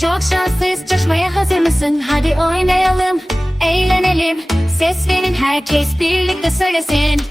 Çok şanslıyız çalışmaya hazır mısın? Hadi oynayalım, eğlenelim. Ses verin herkes birlikte söylesin.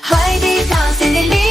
Haydi dans edelim.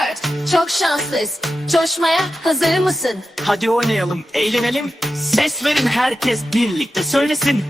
dört Çok şanslıyız. Coşmaya hazır mısın? Hadi oynayalım eğlenelim. Ses verin herkes birlikte söylesin.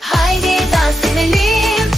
Haydi dans edelim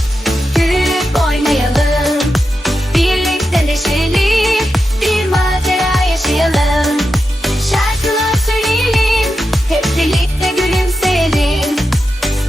Gülüp oynayalım. Birlikte neşeli Bir macera yaşayalım. Şarkılar söyleyelim Hep birlikte gülümseyelim.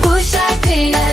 Bu şarkıyla